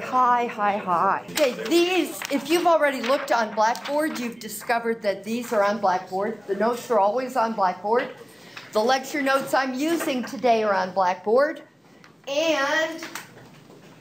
hi, hi, hi. Okay, these, if you've already looked on Blackboard, you've discovered that these are on Blackboard. The notes are always on Blackboard. The lecture notes I'm using today are on Blackboard. And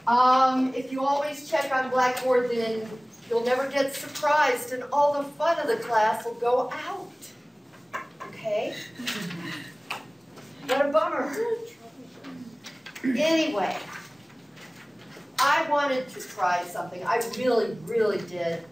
um, if you always check on Blackboard, then you'll never get surprised and all the fun of the class will go out. Okay? What a bummer. Anyway, I wanted to try something. I really, really did.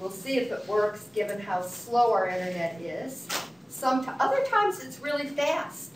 We'll see if it works given how slow our internet is. Some other times it's really fast.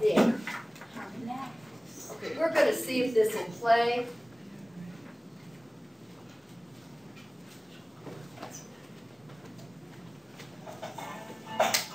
There. Okay, we're going to see if this will play. Oh,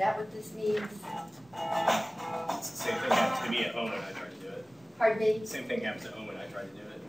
that what this means? It's the same thing happened to me at home when I tried to do it. Pardon me? Same thing happens at home when I tried to do it.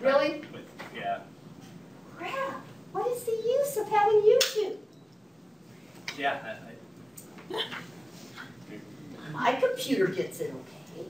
Really? With, yeah. Crap, what is the use of having YouTube? Yeah, I, My computer gets it okay.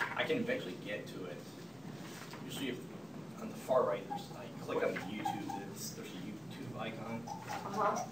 I, I can eventually get to it. Usually if, on the far right, there's, I click on the YouTube, there's, there's a YouTube icon. Uh-huh.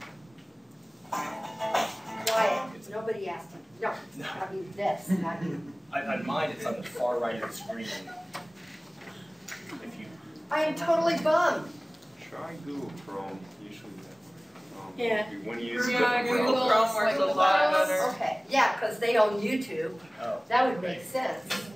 Quiet, nobody asked him. No, I mean this, not you. I, on mine, it's on the far right of the screen. If you, I am totally bummed. Try Google Chrome, usually um, Yeah. When you use Yeah, different Google browsers. Chrome works a lot better. Okay, yeah, because they own YouTube. oh. That would make sense.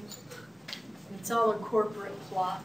It's all a corporate plot.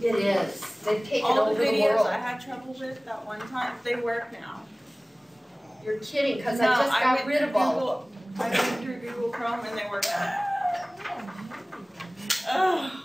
It is. They've taken All the over the videos. I had trouble with that one time, they work now. You're kidding, because no, I just got I rid of all. I went through Google Chrome and they worked out. oh.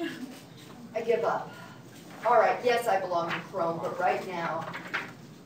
I give up. All right, yes, I belong to Chrome, but right now,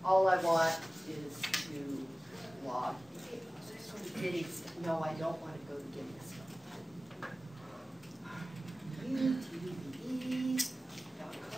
all I want is to log No, I don't want to go to Giddy stuff.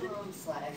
UTV.com slash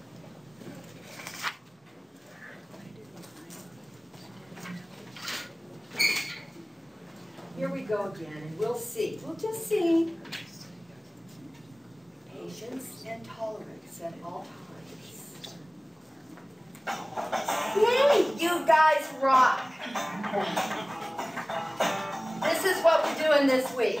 this week.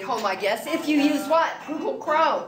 At home, I guess, if you use what? Google Chrome.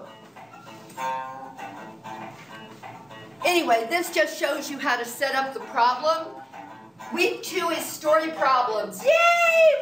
Anyway, this just shows you how to set up the problem. Week two is story problems. Yay!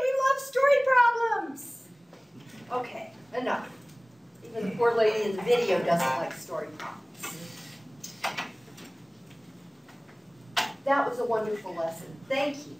We love story problems. Okay, enough. Even the poor lady in the video doesn't like story problems. That was a wonderful lesson. Thank you.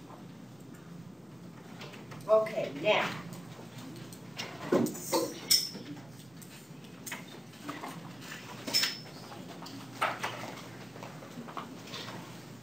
Okay, now.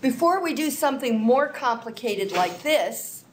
Before we do something more complicated like this,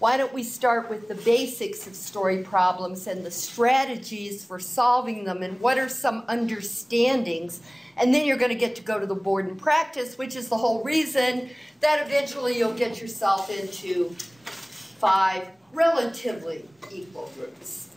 why don't we start with the basics of story problems and the strategies for solving them and what are some understandings? And then you're going to get to go to the board and practice, which is the whole reason that eventually you'll get yourself into five relatively equal groups.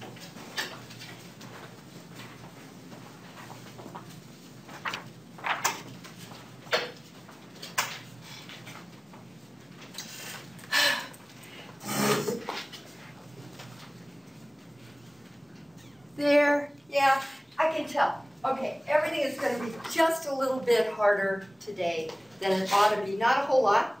There, yeah, I can tell. Okay, everything is gonna be just a little bit harder today than it ought to be. Not a whole lot,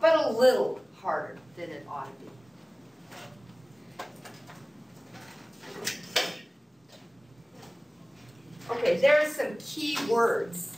but a little harder than it ought to be. Okay, there are some key words.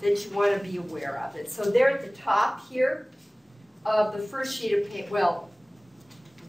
That you want to be aware of. And so they're at the top here of the first sheet of paper, well,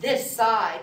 this side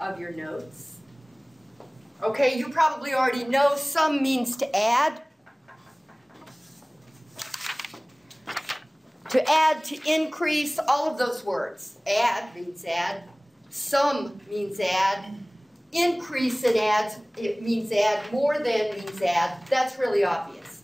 of your notes. Okay, you probably already know sum means to add. To add, to increase, all of those words. Add means add. Sum means add. Increase and adds, it means add. More than means add. That's really obvious.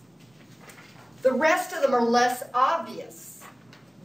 The rest of them are less obvious.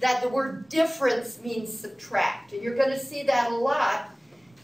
That the word difference means subtract. And you're going to see that a lot.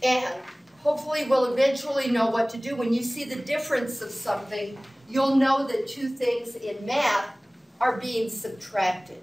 And hopefully we'll eventually know what to do. When you see the difference of something, you'll know that two things in math are being subtracted.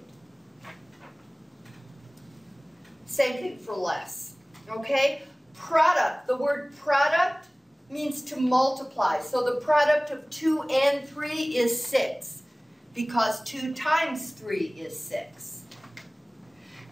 Same thing for less, okay? Product, the word product means to multiply. So the product of 2 and 3 is 6 because 2 times 3 is 6.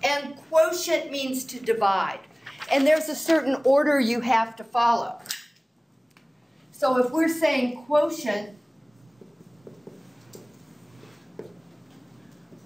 And quotient means to divide. And there's a certain order you have to follow. So if we're saying quotient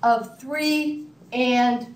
of 3 and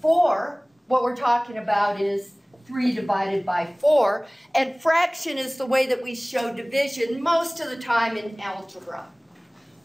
4, what we're talking about is 3 divided by 4. And fraction is the way that we show division most of the time in algebra.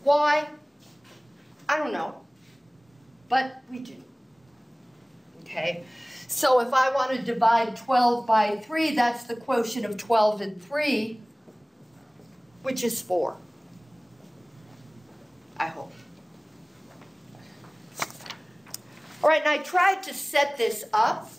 Why? I don't know. But we do. Okay? So if I want to divide 12 by 3, that's the quotient of 12 and 3, which is 4. I hope. All right, and I tried to set this up.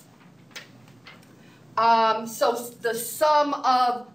Um, so the sum of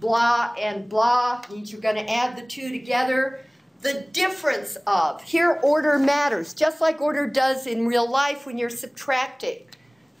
blah and blah means you're going to add the two together. The difference of, here order matters, just like order does in real life when you're subtracting.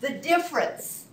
The difference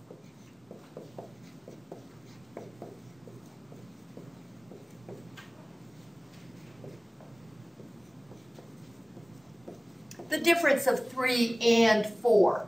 the difference of 3 and 4.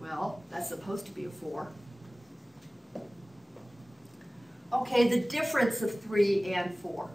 Well, that's supposed to be a 4. Okay, the difference of 3 and 4.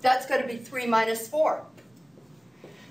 That's going to be 3 minus 4.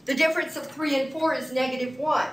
The difference of 3 and 4 is negative 1.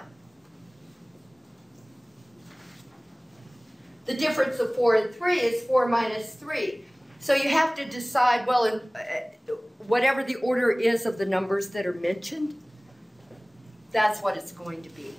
The difference of 4 and 3 is 4 minus 3. So you have to decide, well, in, uh, whatever the order is of the numbers that are mentioned, that's what it's going to be.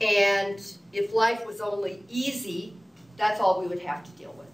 And if life was only easy, that's all we would have to deal with.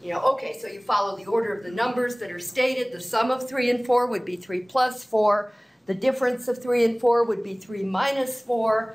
You know, okay, so you follow the order of the numbers that are stated. The sum of 3 and 4 would be 3 plus 4. The difference of 3 and 4 would be 3 minus 4.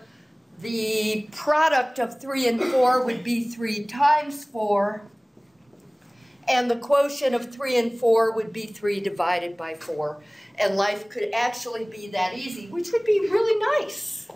The product of 3 and 4 would be 3 times 4. And the quotient of 3 and 4 would be 3 divided by 4. And life could actually be that easy, which would be really nice.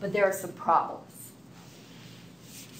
But there are some problems,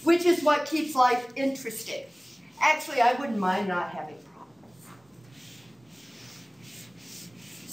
which is what keeps life interesting. Actually, I wouldn't mind not having problems.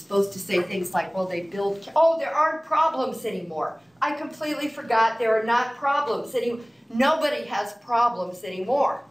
supposed to say things like, well, they build, oh, there aren't problems anymore. I completely forgot there are not problems anymore. Nobody has problems anymore.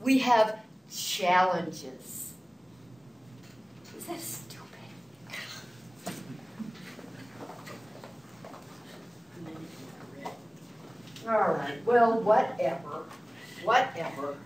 We have challenges. Is that All right, well, whatever, whatever.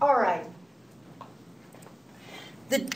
All right. The,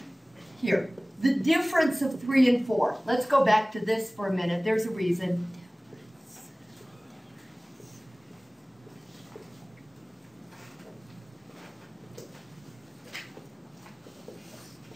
here, the difference of three and four. Let's go back to this for a minute. There's a reason.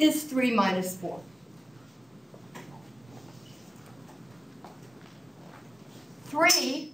is 3 minus 4. Three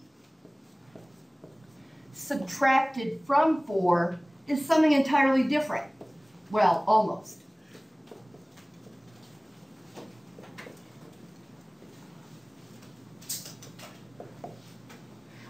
subtracted from four is something entirely different. Well, almost.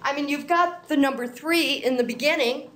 I mean, you've got the number three in the beginning,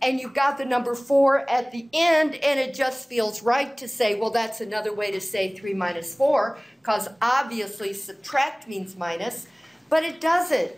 and you've got the number four at the end, and it just feels right to say, well, that's another way to say three minus four, because obviously subtract means minus, but it doesn't.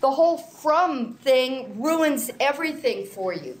The whole from thing ruins everything for you.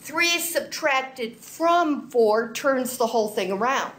Three subtracted from four turns the whole thing around.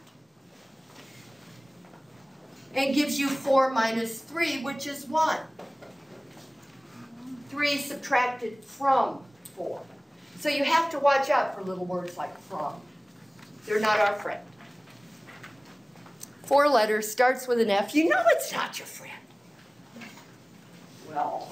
And gives you four minus three, which is one. Three subtracted from four. So you have to watch out for little words like from. They're not our friend. Four letters, starts with an F. You know it's not your friend. Well,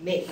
maybe.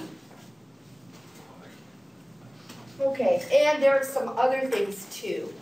Okay, and there are some other things too.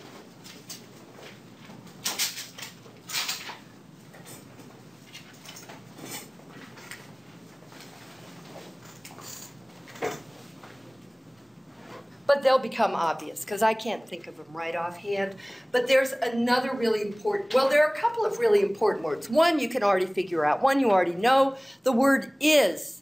They'll become obvious because I can't think of them right offhand. But there's another really important, well, there are a couple of really important words. One you can already figure out, one you already know. The word is.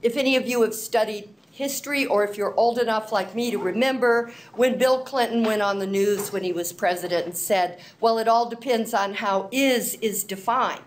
If any of you have studied history or if you're old enough like me to remember when Bill Clinton went on the news when he was president and said, well, it all depends on how is is defined.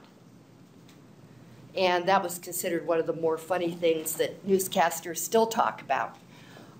And that was considered one of the more funny things that newscasters still talk about.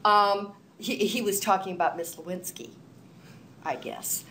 Um, he, he was talking about Miss Lewinsky, I guess.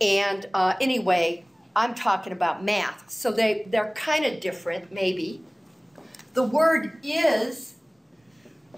And uh, anyway, I'm talking about math. So they, they're kind of different, maybe. The word is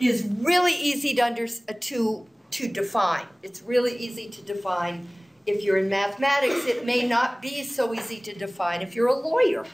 is really easy to, under, uh, to, to define. It's really easy to define. If you're in mathematics, it may not be so easy to define if you're a lawyer.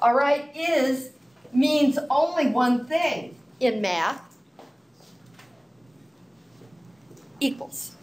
All right, is means only one thing in math, equals.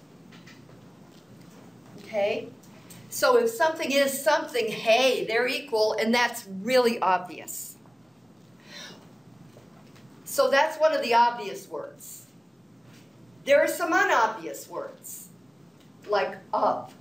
Okay? So if something is something, hey, they're equal, and that's really obvious. So that's one of the obvious words. There are some unobvious words, like of.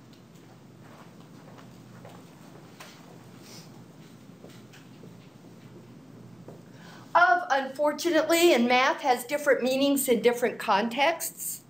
Of, unfortunately, in math has different meanings in different contexts.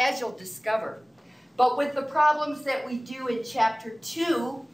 As you'll discover. But with the problems that we do in chapter two,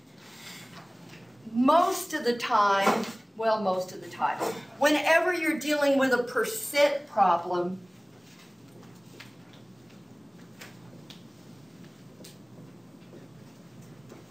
most of the time, well, most of the time, whenever you're dealing with a percent problem,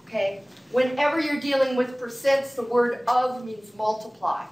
okay, whenever you're dealing with percents, the word of means multiply.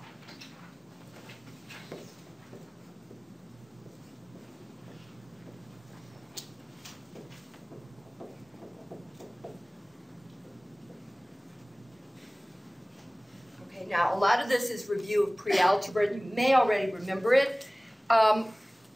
Okay, now a lot of this is review of pre-algebra, you may already remember it. Um,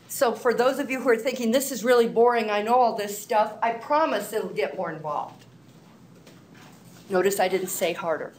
so for those of you who are thinking, this is really boring, I know all this stuff, I promise it'll get more involved. Notice I didn't say harder.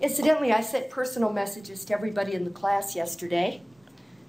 Incidentally, I sent personal messages to everybody in the class yesterday.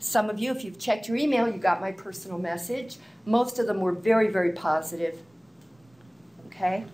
Some of you, if you've checked your email, you got my personal message. Most of them were very, very positive. Okay?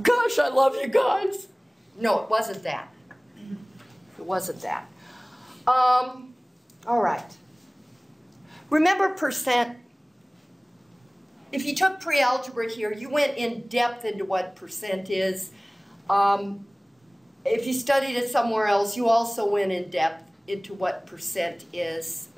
Gosh, I love you guys. No, it wasn't that. It wasn't that. Um, all right. Remember percent if you took pre-algebra here, you went in depth into what percent is. Um, if you studied it somewhere else, you also went in depth into what percent is.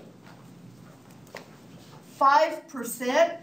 5%,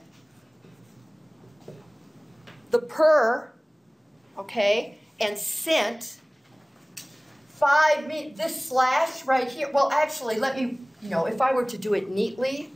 the per, okay, and cent, 5 mean this slash right here, well actually let me, you know, if I were to do it neatly,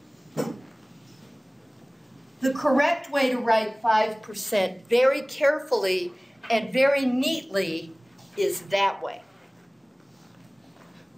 the correct way to write 5% very carefully and very neatly is that way.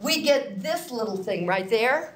We get this little thing right there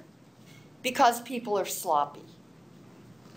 because people are sloppy.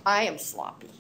I am sloppy.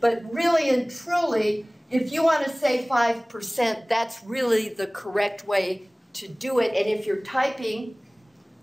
But really and truly, if you want to say 5%, that's really the correct way to do it. And if you're typing,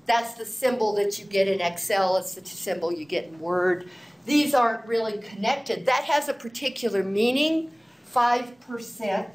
that's the symbol that you get in Excel, it's the symbol you get in Word. These aren't really connected. That has a particular meaning, 5%.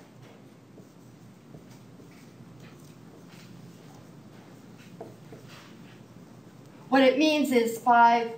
What it means is 5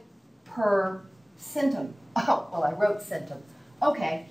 per centum. Oh, well, I wrote centum. Okay.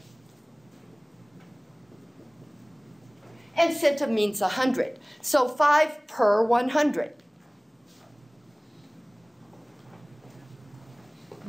And centum means 100. So 5 per 100.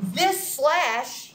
This slash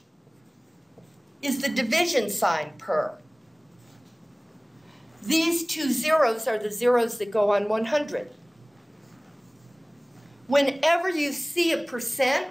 is the division sign per. These two zeros are the zeros that go on 100. Whenever you see a percent,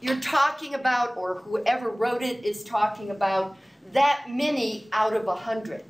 you're talking about, or whoever wrote it is talking about, that many out of a hundred.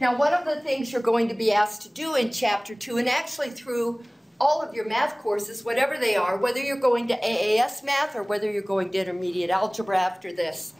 Now, one of the things you're going to be asked to do in chapter two, and actually through all of your math courses, whatever they are, whether you're going to AAS math or whether you're going to intermediate algebra after this,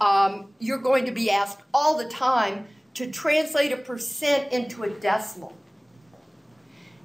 um, you're going to be asked all the time to translate a percent into a decimal.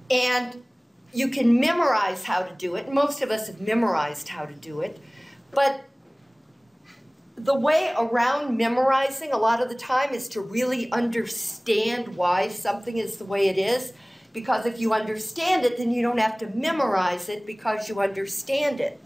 And you can memorize how to do it. Most of us have memorized how to do it. But the way around memorizing a lot of the time is to really understand why something is the way it is. Because if you understand it, then you don't have to memorize it because you understand it.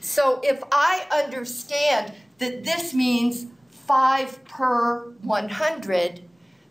So if I understand that this means 5 per 100,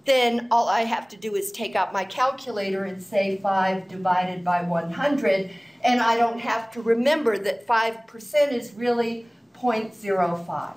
then all I have to do is take out my calculator and say 5 divided by 100, and I don't have to remember that 5% is really 0.05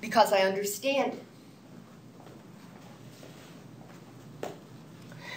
because I understand it.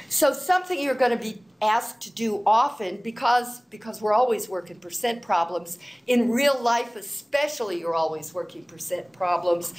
So something you're going to be asked to do often because because we're always working percent problems. In real life especially you're always working percent problems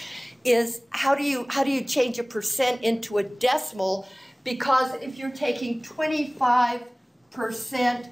is how do you how do you change a percent into a decimal? Because if you're taking 25%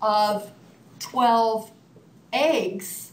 of 12 eggs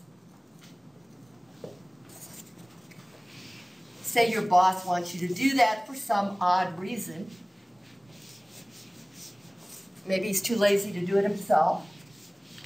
say your boss wants you to do that for some odd reason Maybe he's too lazy to do it himself,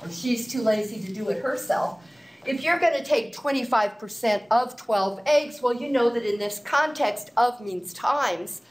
or she's too lazy to do it herself. If you're going to take 25% of 12 eggs, well, you know that in this context, of means times,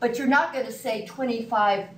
but you're not going to say 25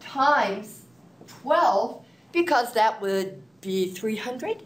times 12 because that would be 300.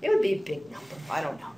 It would be a big number. I don't know.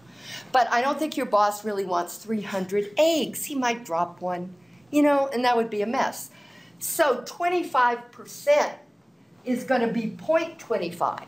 But I don't think your boss really wants 300 eggs. He might drop one, you know, and that would be a mess. So 25% is going to be 0.25.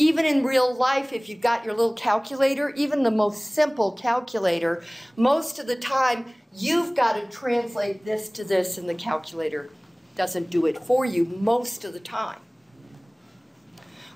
Even in real life, if you've got your little calculator, even the most simple calculator, most of the time you've got to translate this to this and the calculator doesn't do it for you most of the time.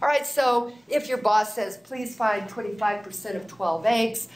All right, so if your boss says, please find 25% of 12 eggs,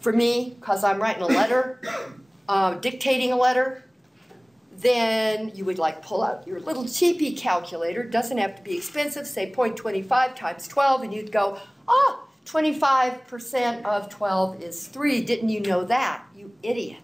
for me, because I'm writing a letter, uh, dictating a letter, then you would like pull out your little cheapy calculator, doesn't have to be expensive, say 0.25 times 12, and you'd go, ah, oh, 25% of 12 is 3. Didn't you know that, you idiot?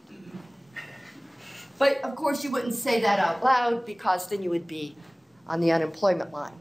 But of course you wouldn't say that out loud because then you would be on the unemployment line.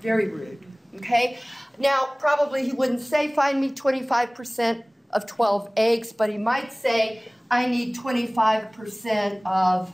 Very rude, okay? Now, probably he wouldn't say, find me 25% of 12 eggs, but he might say, I need 25% of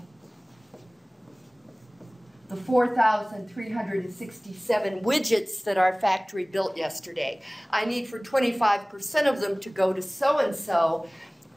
the 4,367 widgets that our factory built yesterday. I need for 25% of them to go to so-and-so,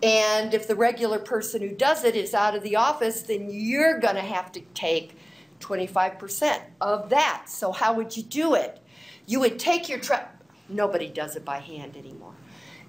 and if the regular person who does it is out of the office, then you're going to have to take 25% of that. So how would you do it? You would take your, nobody does it by hand anymore.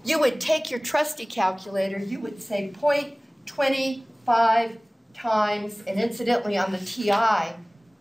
You would take your trusty calculator, you would say 0.25 times, and incidentally on the TI,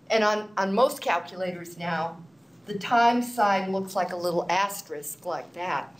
and on, on most calculators now, the time sign looks like a little asterisk like that.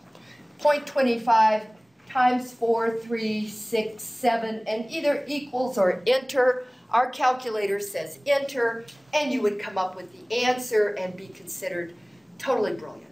Point twenty-five times four, three, six, seven, and either equals or enter. Our calculator says enter, and you would come up with the answer and be considered totally brilliant.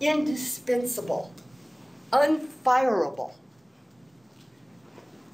Indispensable, unfireable.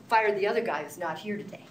Fire the other guy who's not here today.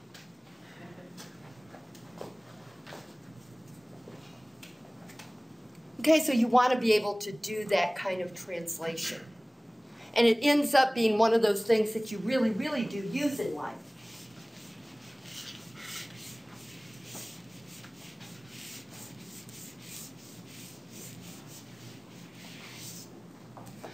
Okay, so you want to be able to do that kind of translation. And it ends up being one of those things that you really, really do use in life.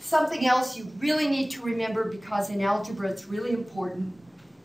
Something else you really need to remember because in algebra it's really important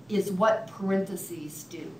is what parentheses do.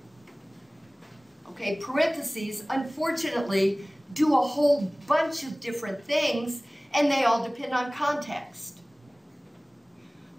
Okay, parentheses, unfortunately, do a whole bunch of different things and they all depend on context.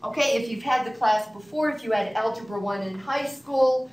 Okay, if you've had the class before, if you had Algebra 1 in high school,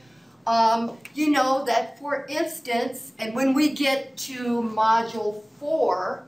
um, you know that for instance, and when we get to Module 4,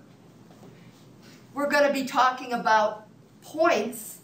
we're going to be talking about points,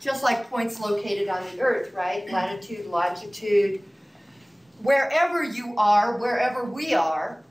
just like points located on the Earth, right? Latitude, longitude, wherever you are, wherever we are,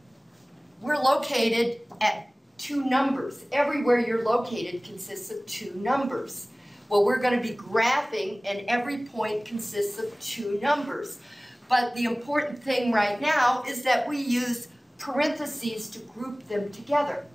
we're located at two numbers. Everywhere you're located consists of two numbers. Well, we're going to be graphing, and every point consists of two numbers. But the important thing right now is that we use parentheses to group them together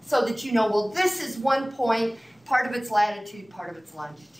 so that you know, well, this is one point, part of its latitude, part of its longitude.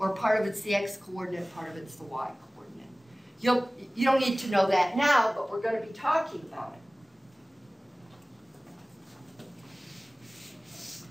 Or part of it's the x-coordinate, part of it's the y coordinate. You'll, you don't need to know that now, but we're going to be talking about it.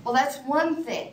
Well, that's one thing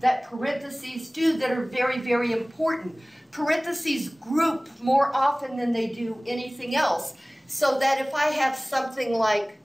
that parentheses do that are very, very important. Parentheses group more often than they do anything else. So that if I have something like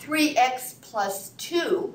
3x plus 2,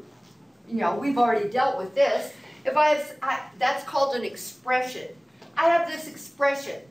you know, we've already dealt with this. If I have, I, that's called an expression. I have this expression,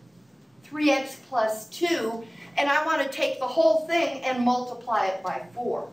3x plus 2, and I want to take the whole thing and multiply it by 4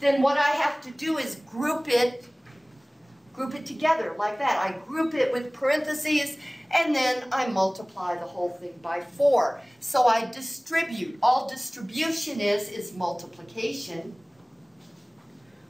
then what I have to do is group it, group it together like that. I group it with parentheses and then I multiply the whole thing by 4. So I distribute. All distribution is, is multiplication.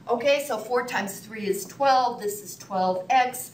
Okay, so 4 times 3 is 12. This is 12x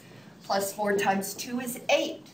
plus 4 times 2 is 8.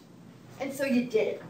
And so you did it.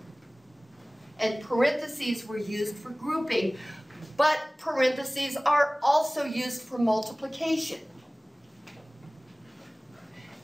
And parentheses were used for grouping. But parentheses are also used for multiplication.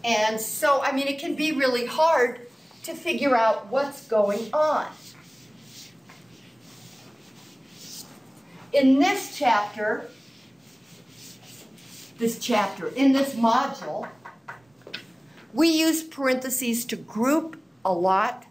And so, I mean, it can be really hard to figure out what's going on. In this chapter, this chapter, in this module, we use parentheses to group a lot,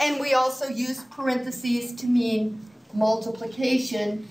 and we also use parentheses to mean multiplication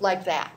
like that.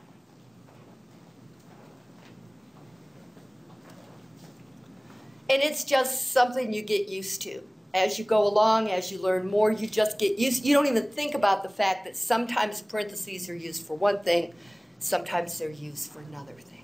And it's just something you get used to. As you go along, as you learn more, you just get used. You don't even think about the fact that sometimes parentheses are used for one thing, sometimes they're used for another thing.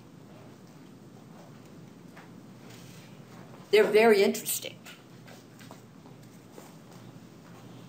They're very interesting.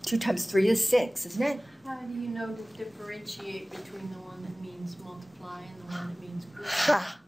Two times three is six, isn't it? How do you know to differentiate between the one that means multiply and the one that means group? Ha.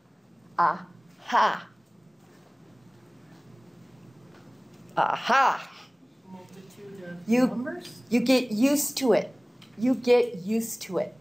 Aha. Aha. Multitude of You- numbers? You get used to it. You get used to it.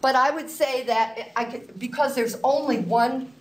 But I would say that I could, because there's only one,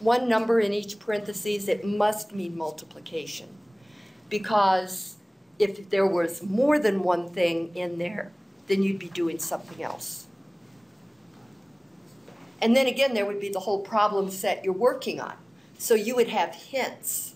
one number in each parentheses, it must mean multiplication. Because if there was more than one thing in there, then you'd be doing something else. And then again, there would be the whole problem set you're working on. So you would have hints.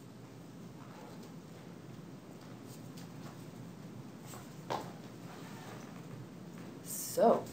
So,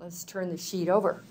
let's turn the sheet over.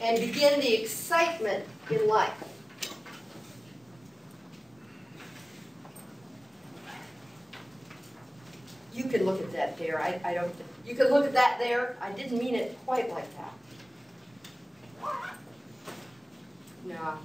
And begin the excitement in life. You can look at that there, I, I don't, you can look at that there, I didn't mean it quite like that. No,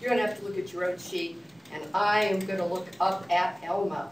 you're gonna have to look at your own sheet, and I am gonna look up at Elma.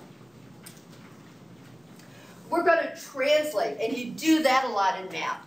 We're gonna translate, and you do that a lot in math.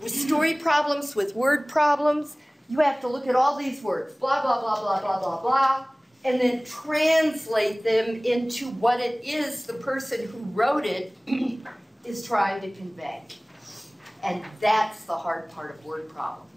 With story problems, with word problems, you have to look at all these words, blah, blah, blah, blah, blah, blah, blah, and then translate them into what it is the person who wrote it is trying to convey. And that's the hard part of word problems.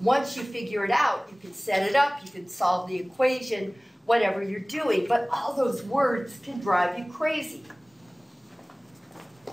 Once you figure it out, you can set it up, you can solve the equation, whatever you're doing, but all those words can drive you crazy.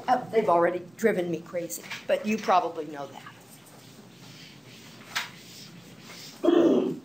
Oh, they've already driven me crazy, but you probably know that.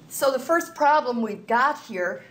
So the first problem we've got here,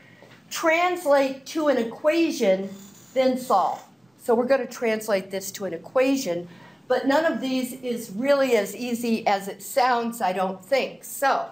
translate to an equation, then solve. So we're going to translate this to an equation, but none of these is really as easy as it sounds, I don't think. So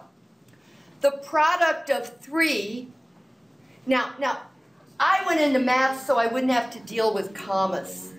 the product of three, now, now, I went into math so I wouldn't have to deal with commas.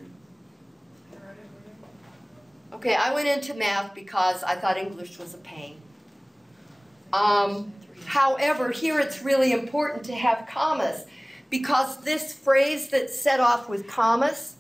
Okay, I went into math because I thought English was a pain. Um, however, here it's really important to have commas because this phrase that's set off with commas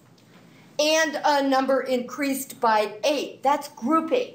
and a number increased by eight, that's grouping.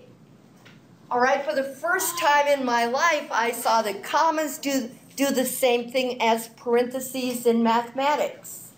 All right, for the first time in my life, I saw that commas do, do the same thing as parentheses in mathematics.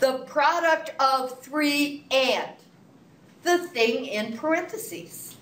The product of three and the thing in parentheses.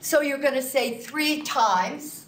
So you're going to say three times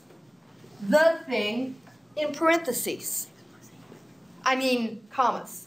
the thing in parentheses. I mean, commas.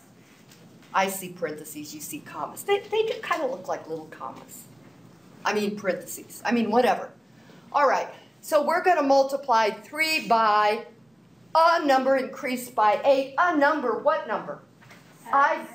I see parentheses, you see commas. They, they do kind of look like little commas. I mean, parentheses. I mean, whatever. All right, so we're going to multiply 3 by a number increased by 8. A number, what number? I,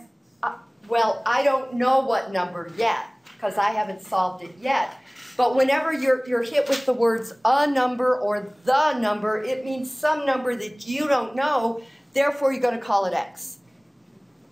uh, well, I don't know what number yet because I haven't solved it yet. But whenever you're, you're hit with the words a number or the number, it means some number that you don't know, therefore you're going to call it x.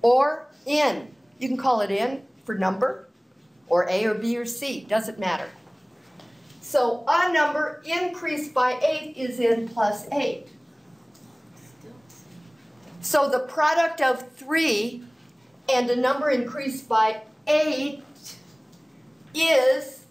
Or n. You can call it n for number, or A or B or C, doesn't matter. So a number increased by 8 is n plus 8. So the product of 3 and a number increased by 8 is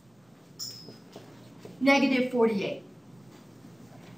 negative 48.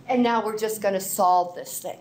And now we're just going to solve this thing.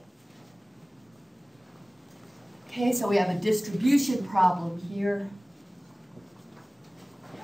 Okay, so we have a distribution problem here.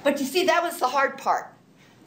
But you see, that was the hard part.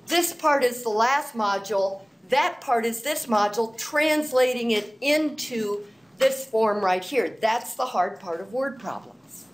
This part is the last module. That part is this module, translating it into this form right here. That's the hard part of word problems.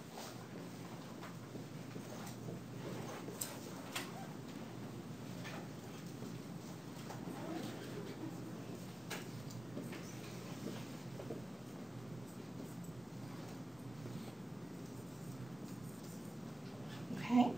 Okay.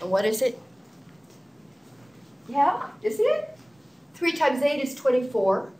And what is it? Yeah, isn't it? 3 times 8 is 24.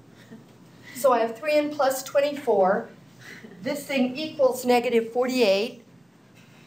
So I have 3 n plus 24. This thing equals negative 48.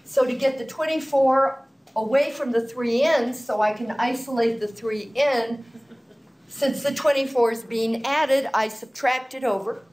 So to get the 24 away from the 3n, so I can isolate the 3n, since the 24 is being added, I subtract it over.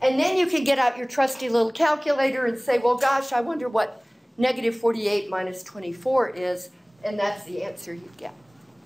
And then you can get out your trusty little calculator and say, well, gosh, I wonder what negative 48 minus 24 is, and that's the answer you get.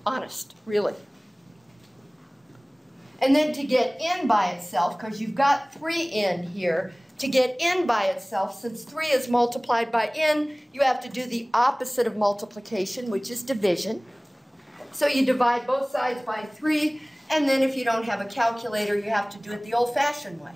Honest, really. And then to get n by itself, because you've got 3n here, to get n by itself, since 3 is multiplied by n, you have to do the opposite of multiplication, which is division. So you divide both sides by 3, and then if you don't have a calculator, you have to do it the old-fashioned way.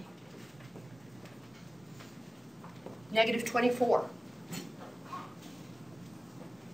Negative 24.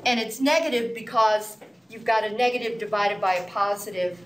And it's negative because you've got a negative divided by a positive,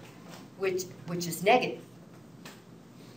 which, which is negative.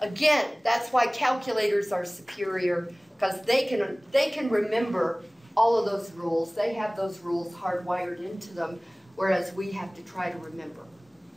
Again, that's why calculators are superior, Because they can, they can remember all of those rules. They have those rules hardwired into them, whereas we have to try to remember,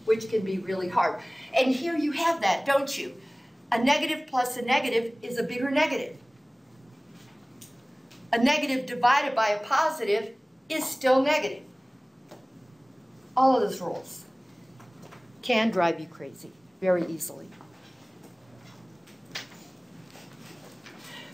which can be really hard. And here you have that, don't you? A negative plus a negative is a bigger negative. A negative divided by a positive is still negative. All of those rules can drive you crazy very easily.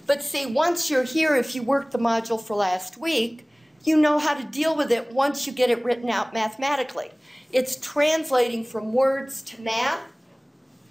But see, once you're here, if you worked the module for last week, you know how to deal with it once you get it written out mathematically. It's translating from words to math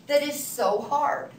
that is so hard.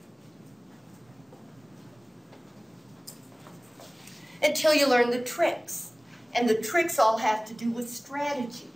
Until you learn the tricks. And the tricks all have to do with strategy.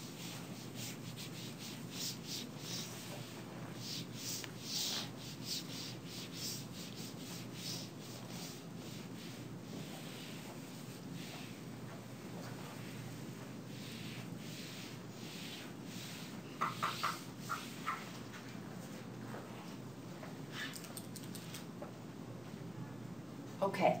Okay,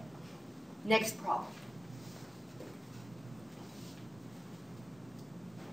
next problem.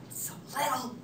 So little.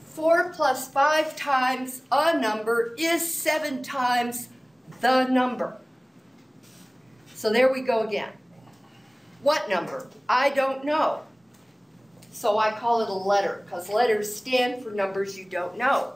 Four plus five times a number is seven times the number. So there we go again. What number? I don't know. So I call it a letter, because letters stand for numbers you don't know.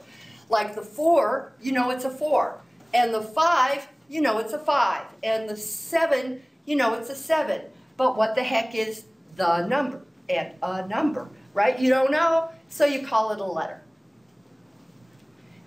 Like the four, you know it's a four. And the five, you know it's a five. And the seven, you know it's a seven. But what the heck is the number and a number, right? You don't know, so you call it a letter.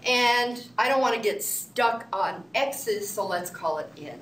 And I don't want to get stuck on x's, so let's call it n.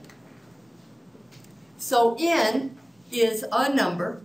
So n is a number.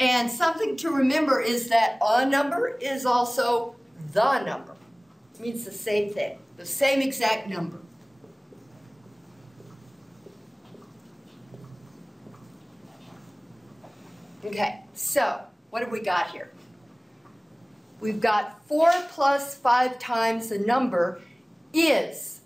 And something to remember is that a number is also the number. It means the same thing, the same exact number. Okay, so what have we got here? We've got 4 plus 5 times the number is,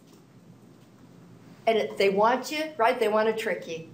and they want you, right, they want to trick you.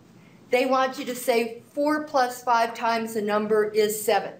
They want you to say 4 plus 5 times the number is 7.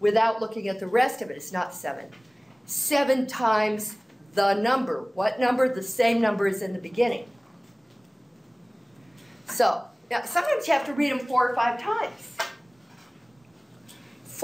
Without looking at the rest of it, it's not 7. 7 times the number. What number? The same number as in the beginning. So, now sometimes you have to read them four or five times.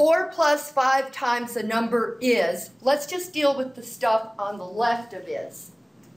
4 plus 5 times the number is, let's just deal with the stuff on the left of is.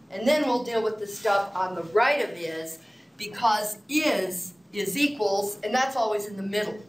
And then we'll deal with the stuff on the right of is, because is is equals, and that's always in the middle.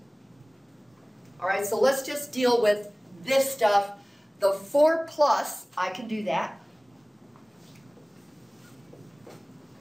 All right, so let's just deal with this stuff. The 4 plus, I can do that.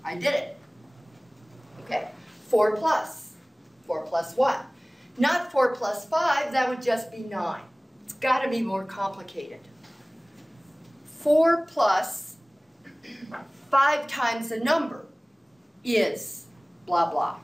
I did it. Okay, 4 plus. 4 plus what? Not 4 plus 5, that would just be 9. It's got to be more complicated. 4 plus 5 times a number is blah blah.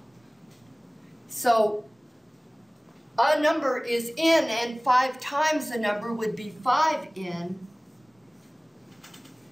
So a number is n and 5 times the number would be 5 n.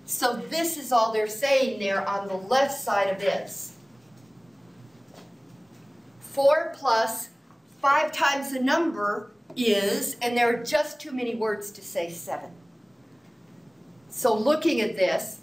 So this is all they're saying there on the left side of this. 4 plus 5 times the number is, and there are just too many words to say 7. So looking at this,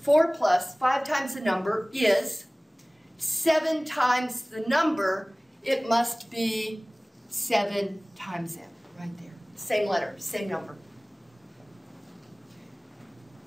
4 plus 5 times the number is 7 times the number, it must be 7 times n, right there. Same letter, same number.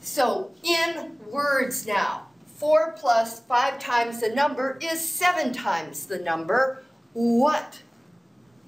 So in words now, 4 plus 5 times the number is 7 times the number. What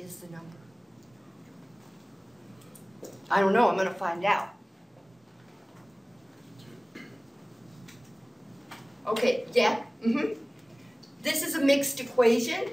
is the number? I don't know, I'm going to find out. Okay, yeah, mm-hmm. This is a mixed equation,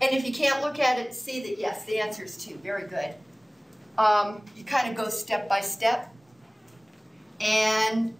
and if you can't look at it, see that, yes, the answer is 2, very good. Um, you kind of go step by step, and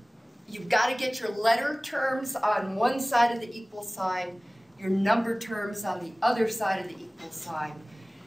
you've got to get your letter terms on one side of the equal sign, your number terms on the other side of the equal sign.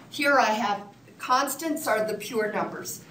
Here I have, constants are the pure numbers.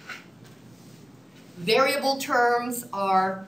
Variable terms are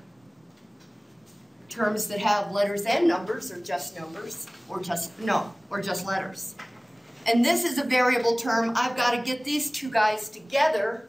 terms that have letters and numbers, or just numbers, or just, no, or just letters. And this is a variable term, I've got to get these two guys together.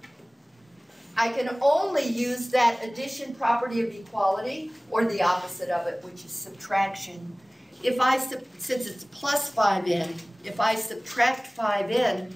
I can only use that addition property of equality, or the opposite of it, which is subtraction. If I, since it's plus five n, if I subtract five n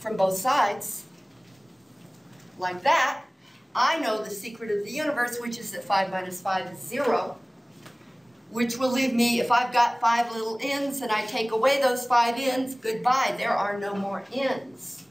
from both sides, like that, I know the secret of the universe, which is that five minus five is zero, which will leave me, if I've got five little n's and I take away those five n's, goodbye, there are no more n's.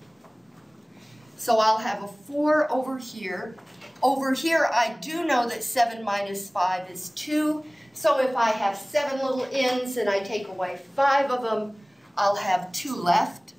So I'll have a four over here. Over here, I do know that seven minus five is two, so if I have seven little n's and I take away five of them, I'll have two left.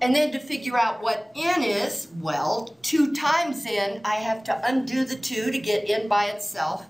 And then to figure out what n is, well, 2 times n, I have to undo the 2 to get n by itself.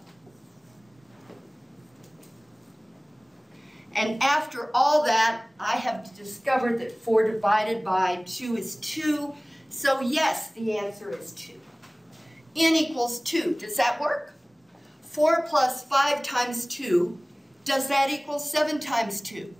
And after all that, I have discovered that 4 divided by 2 is 2. So yes, the answer is 2. n equals 2. Does that work? 4 plus 5 times 2, does that equal 7 times 2?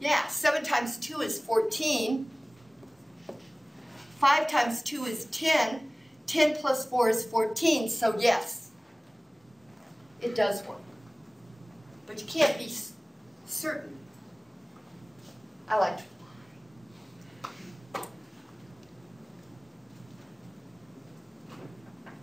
Yeah, 7 times 2 is 14. 5 times 2 is 10. 10 plus 4 is 14, so yes, it does work. But you can't be certain. I like to fly.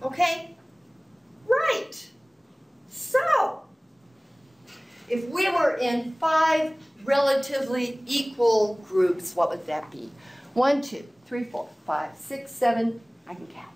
Okay? Right. So, if we were in five relatively equal groups, what would that be? One, two, three, four, five, six, seven, I can count.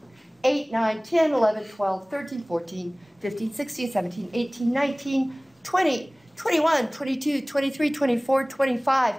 Eight, nine, 10, 11, 12, 13, 14, 15, 16, 17, 18, 19, 20, 21, 22, 23, 24, 25.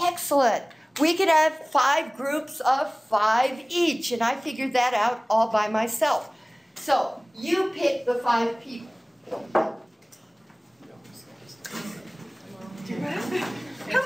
Excellent. We could have five groups of five each, and I figured that out all by myself. So you pick the five people. Come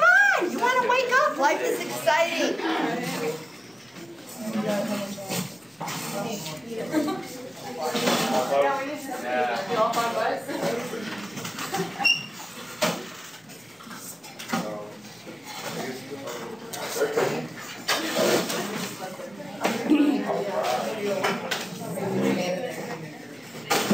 on, you want to wake up. Life is exciting.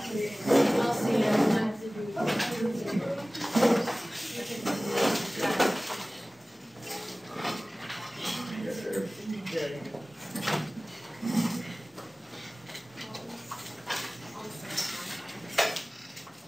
I'll see you. I have to do-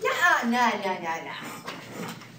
Nah, nah, nah, nah, nah.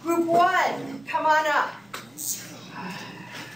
Group one, come on up.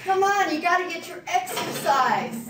Come on, you gotta get your exercise.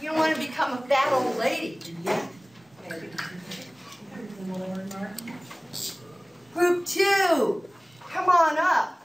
You don't wanna become a fat old lady, do you? Group two, come on up.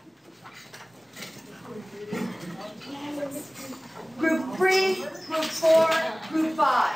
Group three, group four, group five.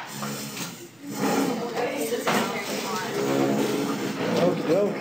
Okey doke.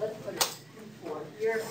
Let's put it group four here.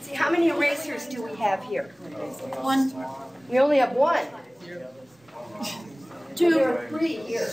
See, how many erasers do we have here? One, We only have one. two. Three here.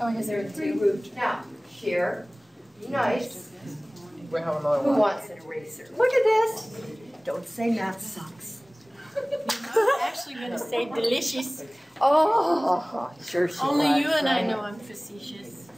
Oh, I guess there are Three two. groups. Now, share, be nice. We have another Who one. wants an eraser? Look at this. Don't say math sucks. actually gonna say delicious. Oh, sure she was. Only you and I know I'm facetious.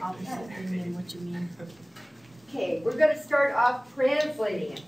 Opposite meaning what you mean. Okay, we're gonna start off translating it.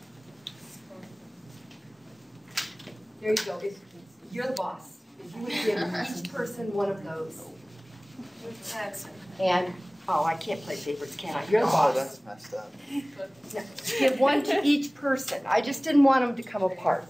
There you go, It's- you're the boss. If you would give each person one of those. And, oh, I can't play favorites, can I? You're the Oh, boss. that's messed up. No, Give one to each person. I just didn't want them to come apart.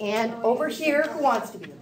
And over here, who wants to be the?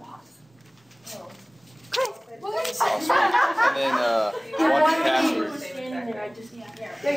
And then, uh, one one password. there, just, you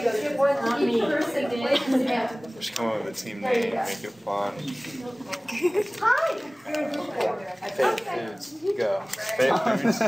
go, give one to each person. Just come up with a team There name, make it fun. Hi, you're in group four. Favorite foods, go. Favorite foods?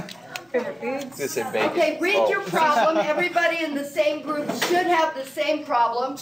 Favorite foods? Just say bacon. Okay, read Oh. your problem. Everybody in the same group should have the same problem.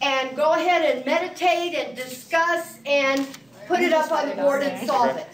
And go ahead and meditate and discuss and put it up on the board and solve it.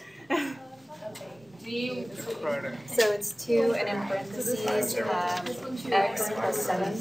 So it's two and in parentheses, um, x plus seven.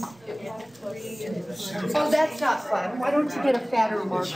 Oh, that's not fun. Why don't you get a fatter marker?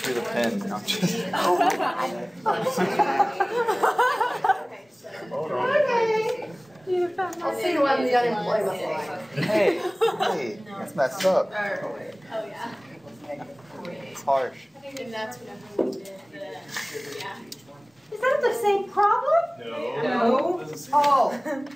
Through the pen. No, I'm just- Okay. I'll see you on the unemployment line. Hey, hey, that's messed up. oh yeah. It's harsh. And that's whenever we did the, yeah. Is that the same problem? No. Oh,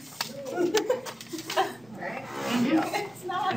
It's not.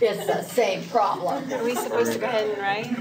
It's the same problem. Are we supposed to go ahead and write,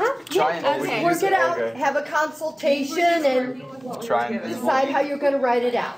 or? Try and Okay. Work it out, Okay. have a consultation and Try and visible. decide how you're gonna write it out.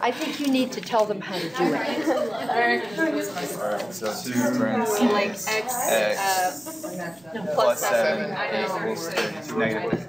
I think you need to tell them how to do it. Alright, so two. Like x, X uh, plus seven I equals two negative.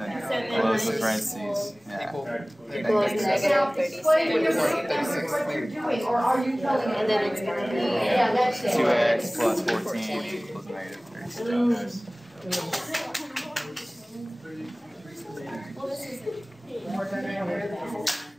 And close the parentheses, yeah. equals Now, negative explain what you're thirty-six. what you're doing, or are you telling And then it's gonna be, Yeah, that's. Two x plus fourteen equals negative thirty-six. What did you check?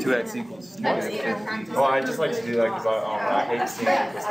Two x equals negative fifty. Well, I just like to do that because I, um, I hate seeing it this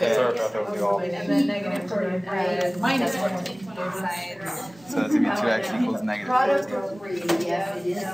way. Sorry about that with you all. and then negative forty-five, minus fourteen, sides. So it's gonna be two x equals negative Product fifty. of three, yes, it is.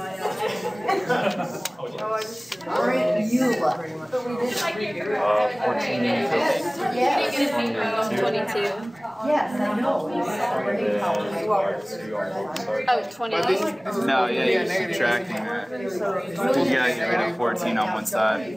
All right, Eula. Uh, fourteen and. Yes, Twenty-two. yes, I know. And then, two on both sides. Oh, twenty-eight. No, yeah, you're subtracting that. You get rid fourteen on one side.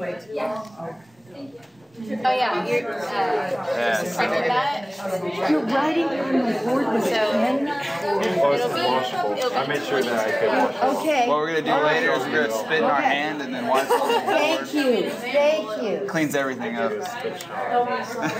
Oh, yeah, you're, uh, Yeah, subtracting so that, You're writing on the board with a pen? Oh, this is washable. I made sure that I could wash it. Okay, what we're gonna do later is we're gonna spit in our hand and then wash. it thank you, thank you. Cleans everything up.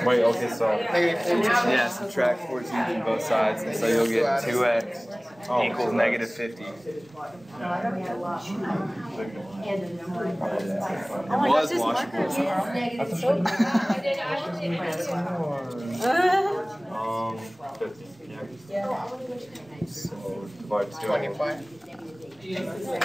Wait, okay, so, Yeah, subtract fourteen from both sides, and so you'll get two x oh, equals negative fifty. It And the number is was washable. Negative um, fifty, yeah. So, divide two. Twenty-five?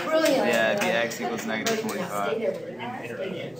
Brilliant. Yeah, it'd be x equals twenty-five. there with me.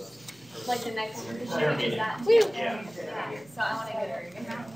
like the next one, is that? Yeah, so I wanna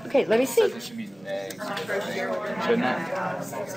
go. Okay, let me see. Says it should be neg, shouldn't it? Consult.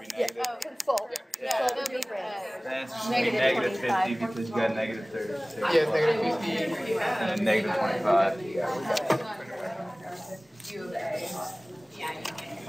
Yeah, Consult it'll with be, your friends. The answer should negative fifty because you got negative thirty-two. Yes, negative fifty. And then negative twenty-five.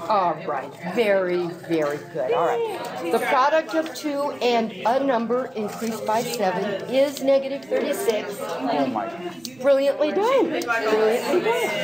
All right, very, very good, all right. The product of two and a number increased by seven is negative thirty-six. Oh my god. Brilliantly done, brilliantly done.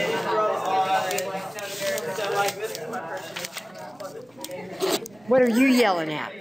What are you yelling at?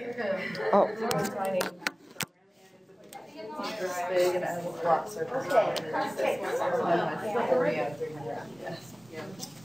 Oh.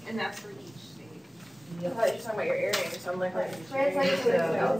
And that's for each state. Translate to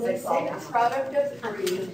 the second product of three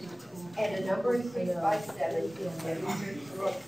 and a number increased by seven is negative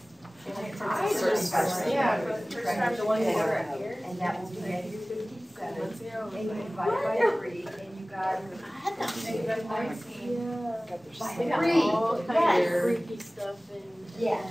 Yeah, for the first time, the one you were at here. And that will be negative fifty-seven. and you divide by three, and you got They got Three, all kinds yes. of freaky stuff and. Yes.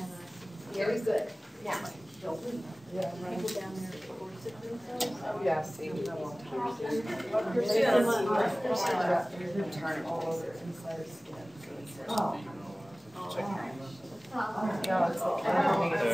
Very good. Now, don't leave. People down there forcing themselves. Oh, yeah.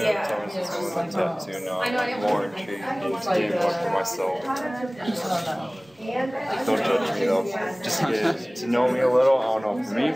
Yeah, tell me since I was on tattoo now, I'm more intrigued into doing one for myself. Don't judge me though, just to get to know me a little, I don't know, for me,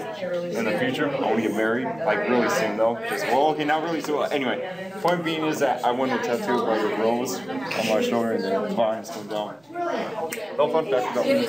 in the future, I wanna get married, like really soon though, cause, well, okay, not really soon, anyway, point being is that I want a tattoo of like a rose on my shoulder and then vines come down. No fun fact about me.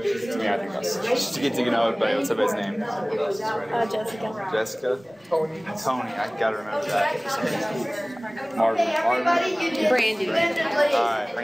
To me, I think that's, Just to get to know everybody, what's everybody's name? Uh, Jessica. Jessica? Tony. Tony, I gotta remember that for some reason. Marvin. Okay, everybody, Brandy. Alright,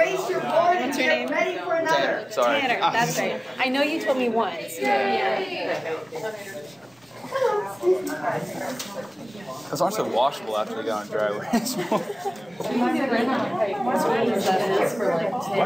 Erase your board and What's your get name? ready for another. Tanner, sorry. Tanner, that's right. Ah. I know you told me once. Those aren't so washable after they go on dry. That's what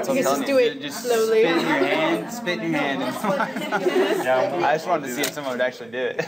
I'm telling you. dude, Just spit in your hand, spit in your hand. I just wanted to see if someone would actually do it.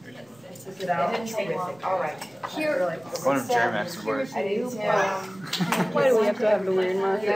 All right. Here, One of Jeremy's words. Why do we have to have the weird marker?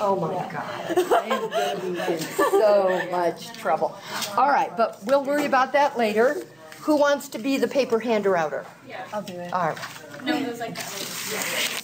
oh my God. I am gonna be in so much trouble. All right, but we'll worry about that later. Who wants to be the paper hander outer? I'll do it. All right. No, it was like that.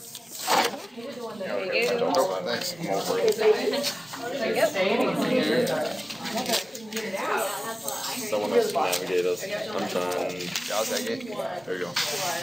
Someone else can navigate us. I'm trying. Yeah, I'll take it. There you go.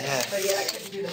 Yeah.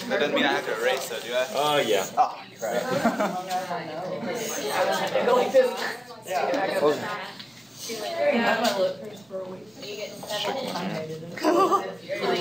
That doesn't mean I have to erase though, do I? Oh, yeah. Oh, crap.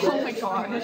Oh my god.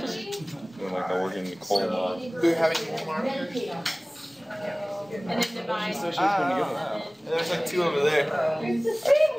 Feeling like I work in the coal mine. Do you have any more markers? And then divide. Ah, there's like two over there. I don't know you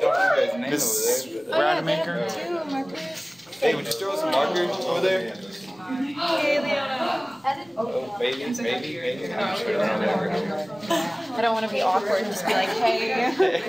guys' name Miss over there. Rademacher. Two markers. Hey, would you throw some markers over there? Hey, Leona. Oh, maybe, maybe, maybe. I'm sure. I don't know. I don't want to be awkward and just be like, hey,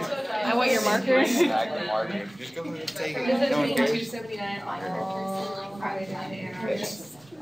I want your markers. Snag. Just go take it. No one cares.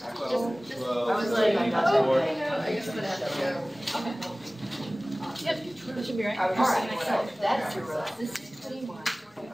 Yep, should be right. All right, that's zero. This is twenty-one.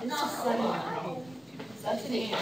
This is seventy-nine. That's an eight.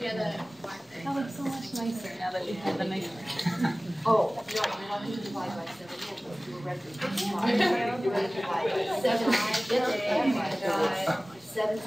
Yeah, the. That looks so much nicer now that we have the nice. Oh, no, we're not gonna divide by seven yet, but we're ready. We're ready to divide by seven. Get the. I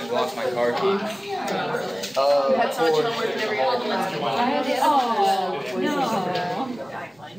just lost my car keys. Oh, had so much homework and every all Oh, no.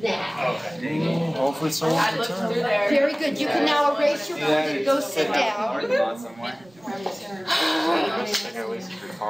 Dang, Hopefully someone Very good. You can now erase your board and go sit down.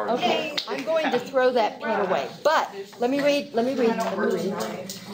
Okay, I'm going to throw that pen away, but let me read, let me read, let me read.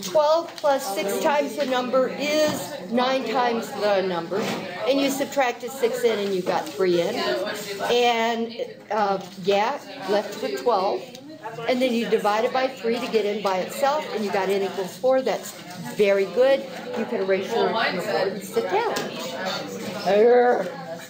Twelve plus six times the number is nine times the number, and you subtracted six n and you got three n. And, uh, yeah, left with twelve, and then you divide it by three to get n by itself, and you got n equals four, that's very good. You can erase your, your board and sit down.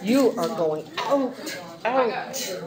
You are going out, out.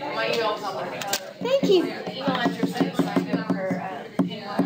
My email's on my. Thank you. Email address is signed up for, uh,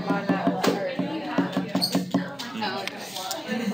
my letter.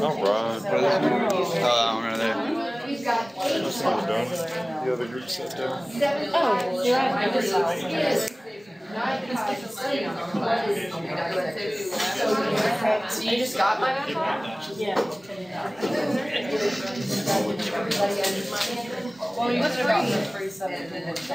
Alright. Oh, that one right there. We've got eight That's not done. The other group sat down. seven Oh, you're right. is You just got my iPhone? Well, you should have the free seven minutes.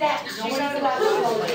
That, she's not allowed to hold it.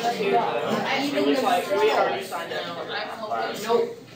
Even themselves. Nope.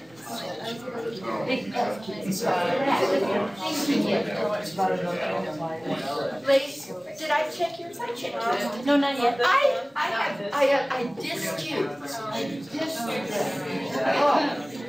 Ladies, did I check yours? I checked yours. No, not yet. I, I have, I, uh, I dissed you. I dissed you. Oh.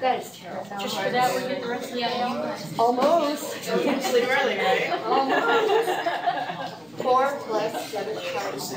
That is terrible. Just for that, we get the rest of the email? Almost. Sleep early, right? Almost. Four plus seven times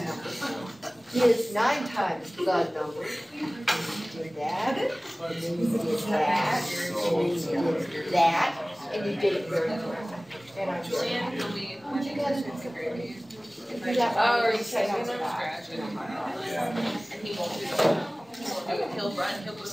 is nine times the number. Do that, and then you did that, and then you did that, and you did it very good. And I'm sure. You got. If you got Oh, you one, taking check them out? And he won't do do it, he'll run, he'll go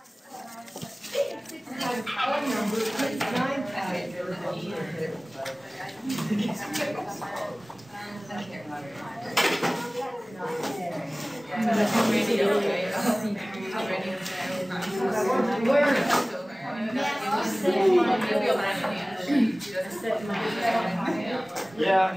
skip. One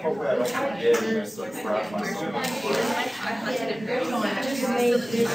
number I don't forget and miss like. Just made this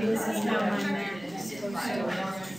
this is how my math is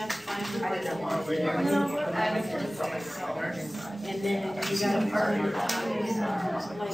A, you got to find the And then you. Got to find, Because now that's one.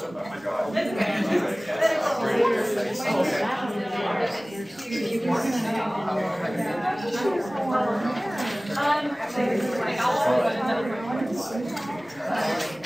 Of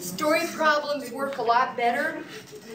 Story problems work a lot better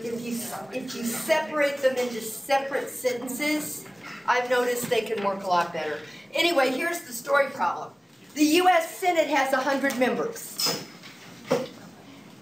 if you, if you separate them into separate sentences. I've noticed they can work a lot better. Anyway, here's the story problem. The US Senate has 100 members.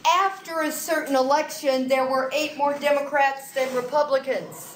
After a certain election, there were eight more Democrats than Republicans,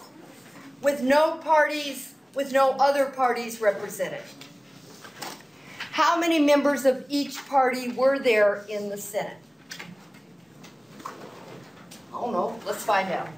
with no parties, with no other parties represented. How many members of each party were there in the Senate? I don't know, let's find out.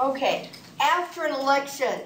Okay, after an election,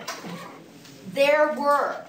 there were,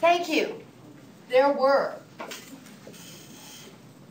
thank you, there were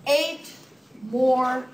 eight more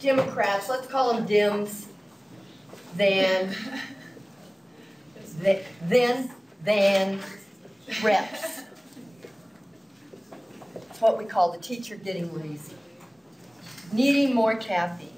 Democrats, let's call them Dems, than, th- than, than reps. It's what we call the teacher getting lazy. Needing more caffeine.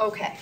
Okay,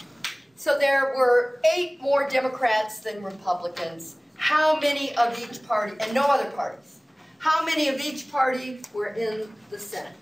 so there were eight more Democrats than Republicans. How many of each party, and no other parties, how many of each party were in the Senate?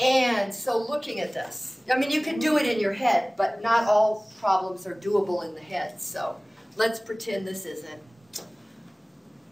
And so looking at this, I mean, you can do it in your head, but not all problems are doable in the head, so let's pretend this isn't.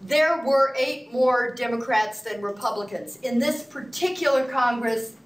There were eight more Democrats than Republicans. In this particular Congress,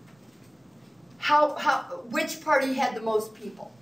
how, how, which party had the most people?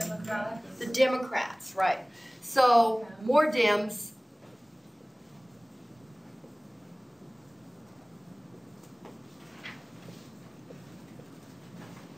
Democrats. The Democrats, right. So more Dems.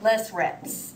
Less reps.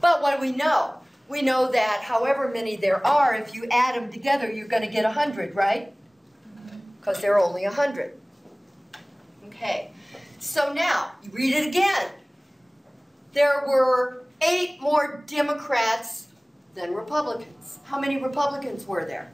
But what do we know? We know that however many there are, if you add them together, you're going to get 100, right? Because there are only 100. Okay, so now, you read it again. There were eight more Democrats than Republicans. How many Republicans were there?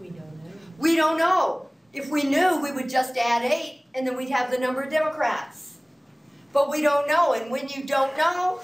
We don't know. We don't know. If we knew, we would just add eight, and then we'd have the number of Democrats. But we don't know, and when you don't know,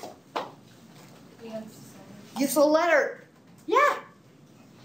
use a letter. Yeah.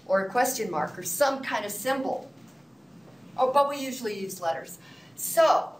Or a question mark, or some kind of symbol. Oh, but we usually use letters. So,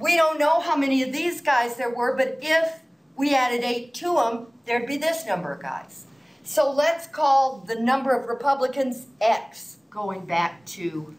we don't know how many of these guys there were, but if we added eight to them, there'd be this number of guys. So let's call the number of Republicans X, going back to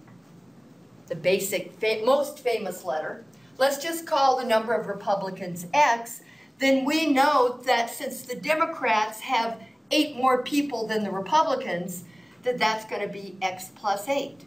the basic, fa most famous letter. Let's just call the number of Republicans X. Then we know that since the Democrats have eight more people than the Republicans, that that's going to be X plus eight.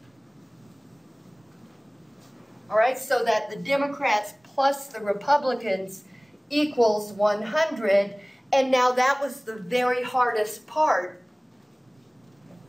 All right, so that the Democrats plus the Republicans equals 100, and now that was the very hardest part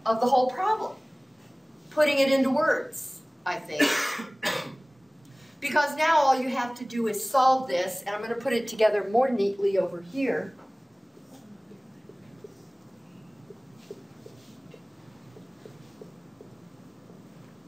of the whole problem, putting it into words, I think. because now all you have to do is solve this, and I'm going to put it together more neatly over here.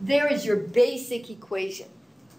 There is your basic equation.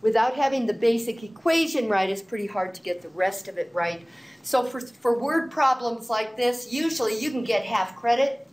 Without having the basic equation right, it's pretty hard to get the rest of it right. So for, for word problems like this, usually you can get half credit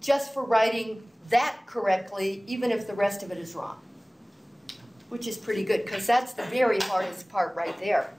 just for writing that correctly, even if the rest of it is wrong. Which is pretty good, because that's the very hardest part right there.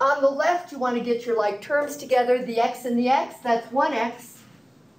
On the left, you want to get your like terms together, the x and the x, that's 1x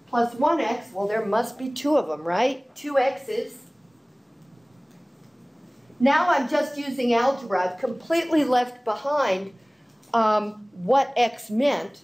plus 1x. Well, there must be two of them, right? Two x's. Now I'm just using algebra. I've completely left behind um, what x meant.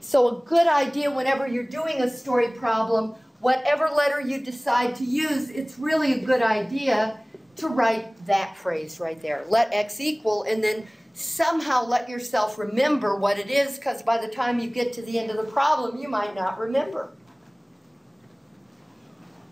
So a good idea whenever you're doing a story problem, whatever letter you decide to use, it's really a good idea to write that phrase right there. Let x equal, and then somehow let yourself remember what it is, because by the time you get to the end of the problem, you might not remember.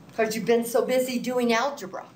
Because you've been so busy doing algebra.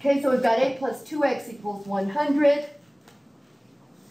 Okay, so we've got 8 plus 2x equals 100.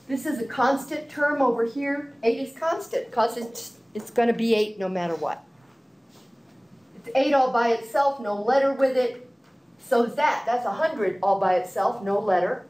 This is a constant term over here. 8 is constant because it's, it's going to be 8 no matter what. It's 8 all by itself, no letter with it. So is that. That's 100 all by itself, no letter.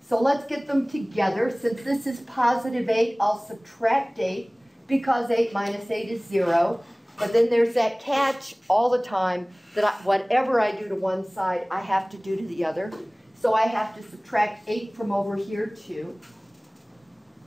So let's get them together. Since this is positive 8, I'll subtract 8 because 8 minus 8 is 0. But then there's that catch all the time that I, whatever I do to one side, I have to do to the other. So I have to subtract 8 from over here too.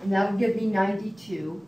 And that'll give me 92.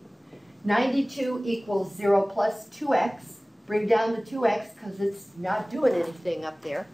92 equals 0 plus 2x. Bring down the 2x because it's not doing anything up there.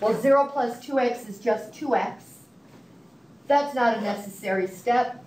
Well, 0 plus 2x is just 2x. That's not a necessary step,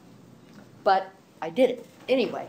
but I did it anyway.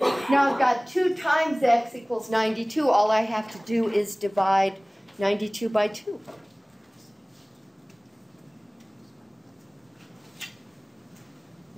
Now I've got 2 times x equals 92. All I have to do is divide 92 by 2.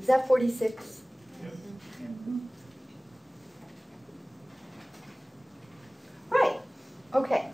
Is that 46? Right. Okay.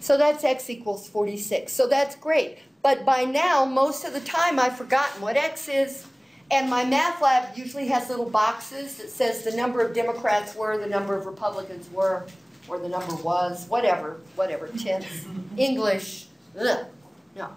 So that's x equals 46. So that's great. But by now, most of the time, I've forgotten what x is. And my math lab usually has little boxes that says the number of Democrats were, the number of Republicans were, or the number was, whatever, whatever, tense, English, ugh, no.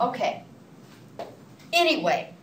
Okay. Anyway,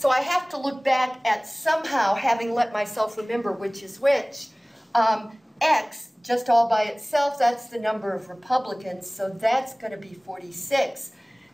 so I have to look back at somehow having let myself remember which is which. Um, X, just all by itself, that's the number of Republicans, so that's going to be 46.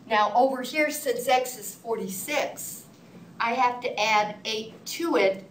Now over here, since X is 46, I have to add 8 to it,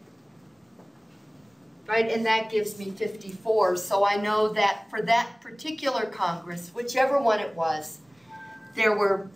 right? And that gives me 54. So I know that for that particular Congress, whichever one it was, there were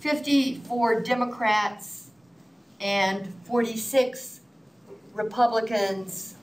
54 Democrats and 46 Republicans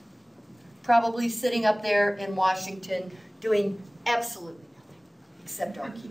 probably sitting up there in Washington doing Absolutely nothing, except RQ.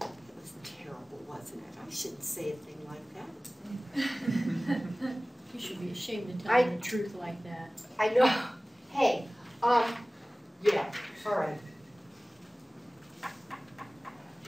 It was terrible, wasn't it? I shouldn't say a thing like that. You should be ashamed to I- tell the truth like that. I know. Hey, um, yeah, all right.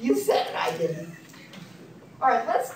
You said it, I didn't. All right, let's,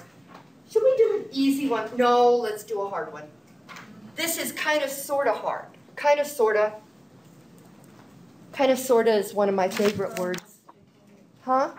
should we do an easy one? No, let's do a hard one. This is kind of sorta hard. Kind of sorta. Kind of sorta is one of my favorite words. Huh?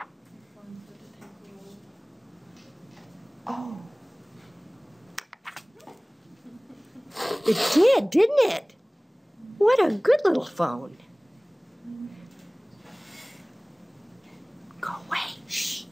Oh. It did, didn't it? What a good little phone. Go away. Shh.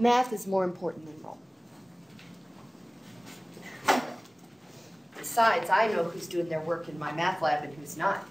Math is more important than roll. Besides, I know who's doing their work in MyMathLab and who's not.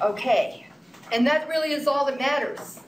Okay, and that really is all that matters.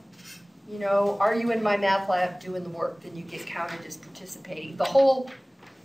You know, are you in MyMathLab doing the work, then you get counted as participating. The whole,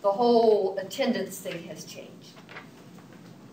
the whole attendance thing has changed.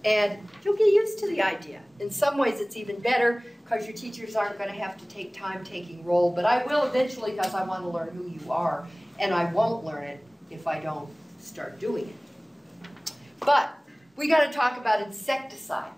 And you'll get used to the idea. In some ways, it's even better because your teachers aren't going to have to take time taking roll, but I will eventually because I want to learn who you are, and I won't learn it if I don't start doing it. But we got to talk about insecticide.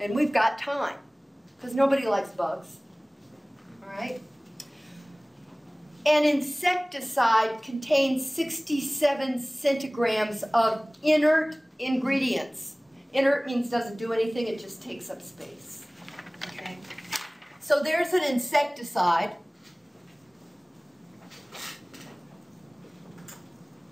And we've got time because nobody likes bugs. All right? An insecticide contains 67 centigrams of inert ingredients. Inert means doesn't do anything, it just takes up space. Okay? So there's an insecticide.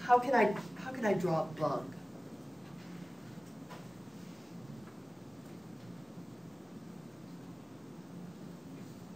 How can I how can I draw a bug?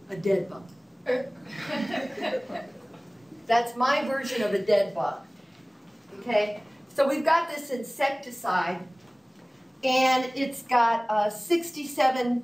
A dead bug. That's my version of a dead bug. Okay? So we've got this insecticide, and it's got uh, 67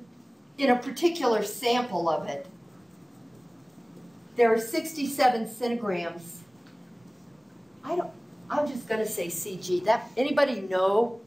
in a particular sample of it. There are 67 centigrams. I don't, I'm just going to say CG. That Anybody know?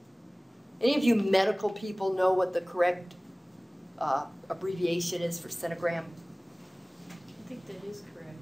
Any of you medical people know what the correct uh, abbreviation is for centigram? I think that is correct.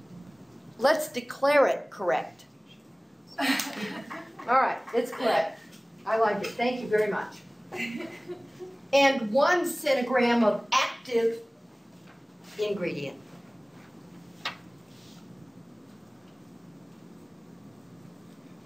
Let's declare it correct. All right, it's correct. I like it. Thank you very much. And one centigram of active ingredient.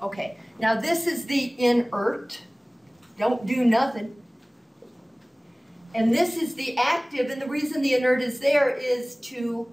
Okay, now this is the inert. Don't do nothing. And this is the active, and the reason the inert is there is to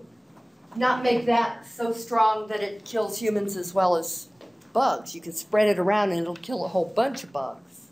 not make that so strong that it kills humans as well as bugs. You can spread it around and it'll kill a whole bunch of bugs.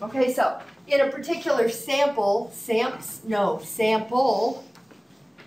Okay, so in a particular sample, samps, no, sample,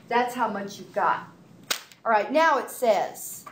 that's how much you've got. All right, now it says,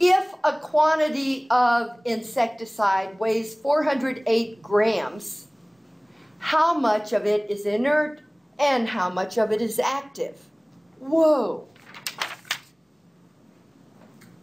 if a quantity of insecticide weighs 408 grams, how much of it is inert and how much of it is active? Whoa.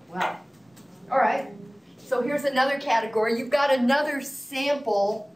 Wow. All right. So here's another category. You've got another sample.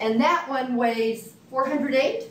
And that one weighs 408?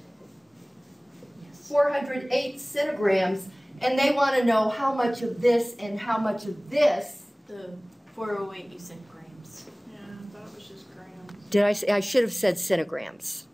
Yes. 408 centigrams. And they want to know how much of this and how much of this. The four oh eight, you said grams. Yeah, I thought it was just grams. Did I say, I should have said centigrams.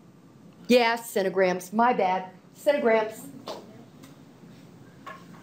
Yeah, centigrams. My bad. Centigrams.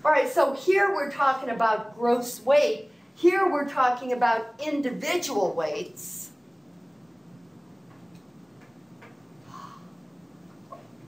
All right, so here we're talking about gross weight. Here we're talking about individual weights.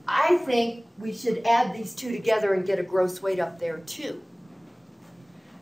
I think we should add these two together and get a gross weight up there too.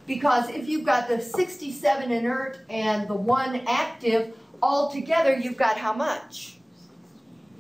Because if you've got the 67 inert and the one active, all together you've got how much?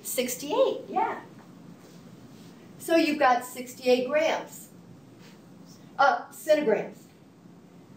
68, yeah. So you've got 68 grams. Uh, centigrams.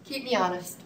Keep me honest.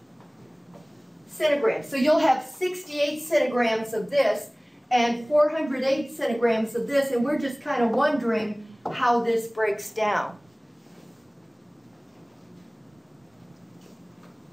Centigrams. So you'll have 68 centigrams of this and 408 centigrams of this, and we're just kind of wondering how this breaks down.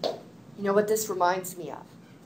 You know what this reminds me of?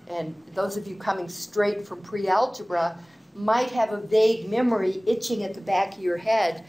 And those of you coming straight from pre-algebra might have a vague memory itching at the back of your head.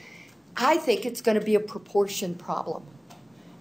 I think it's going to be a proportion problem.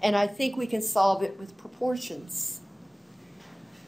And I think we can solve it with proportions.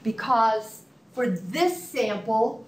Because for this sample,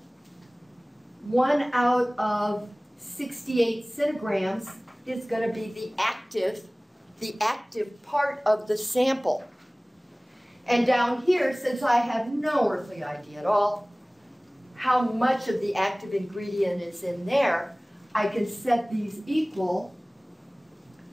one out of 68 centigrams is going to be the active, the active part of the sample. And down here, since I have no earthly idea at all how much of the active ingredient is in there, I can set these equal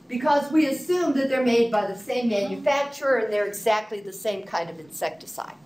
because we assume that they're made by the same manufacturer and they're exactly the same kind of insecticide.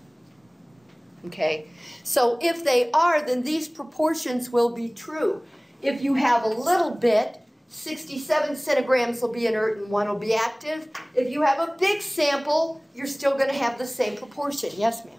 Okay, so if they are, then these proportions will be true. If you have a little bit, 67 centigrams will be inert and one will be active. If you have a big sample, you're still going to have the same proportion. Yes, ma'am?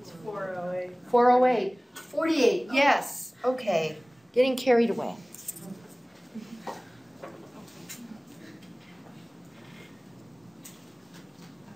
It's four oh eight. 408. 48, yes. Okay, getting carried away.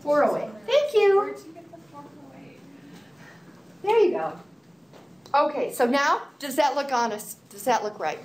Four oh eight. Thank you. There you go. Okay, so now, does that look honest? Does that look right?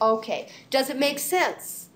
Okay. Does it make sense?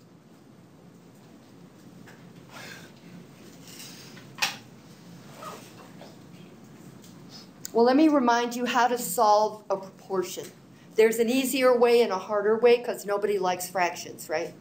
Well, let me remind you how to solve a proportion. There's an easier way and a harder way because nobody likes fractions, right?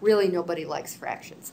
Really, nobody likes fractions.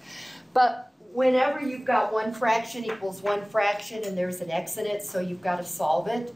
But whenever you've got one fraction equals one fraction and there's an x in it, so you've got to solve it.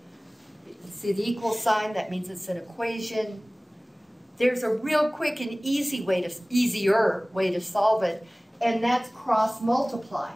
See the equal sign, that means it's an equation. There's a real quick and easy way to, easier way to solve it, and that's cross multiply.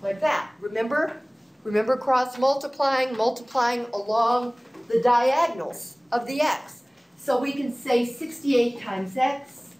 Like that, remember? Remember cross multiplying, multiplying along the diagonals of the x. So we can say 68 times x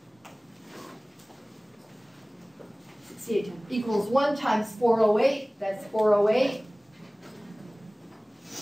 68 times equals 1 times 408, that's 408.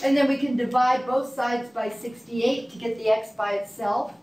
And then we can divide both sides by 68 to get the x by itself.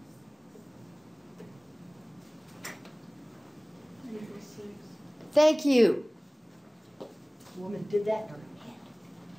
Thank you. Woman did that in her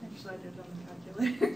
Actually, I did it on the calculator.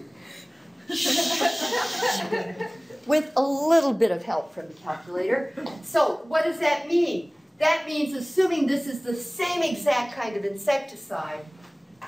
with a little bit of help from the calculator. So what does that mean? That means assuming this is the same exact kind of insecticide,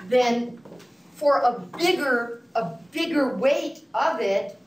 then for a bigger, a bigger weight of it,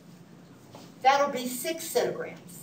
that'll be six centigrams.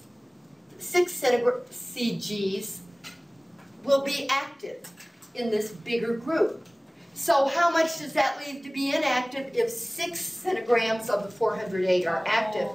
Six centigrams CGs will be active in this bigger group. So how much does that leave to be inactive if six centigrams of the 408 are active?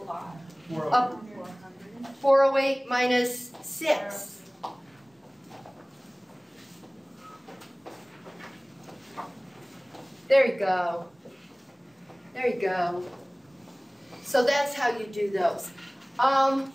Whole 408 minus 6. There you go. There you go. So that's how you do those. Um,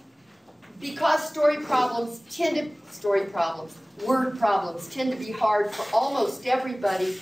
because story problems tend to, story problems, word problems tend to be hard for almost everybody,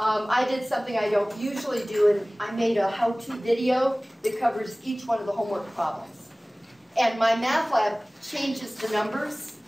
um, I did something I don't usually do, and I made a how-to video that covers each one of the homework problems. And MyMathLab changes the numbers,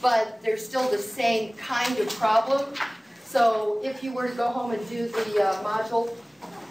but they're still the same kind of problem. So if you were to go home and do the uh, module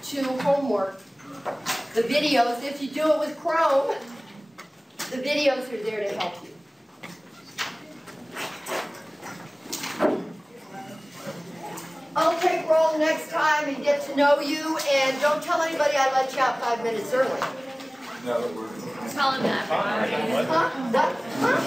two homework, the videos, if you do it with Chrome, the videos are there to help you. I'll take roll next time and get to know you, and don't tell anybody I let you out five minutes early. No, we're... Tell him that. Huh? What? Huh?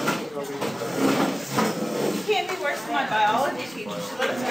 Can't be worse than my biology teacher. She let us go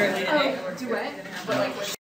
early today. Oh, do what?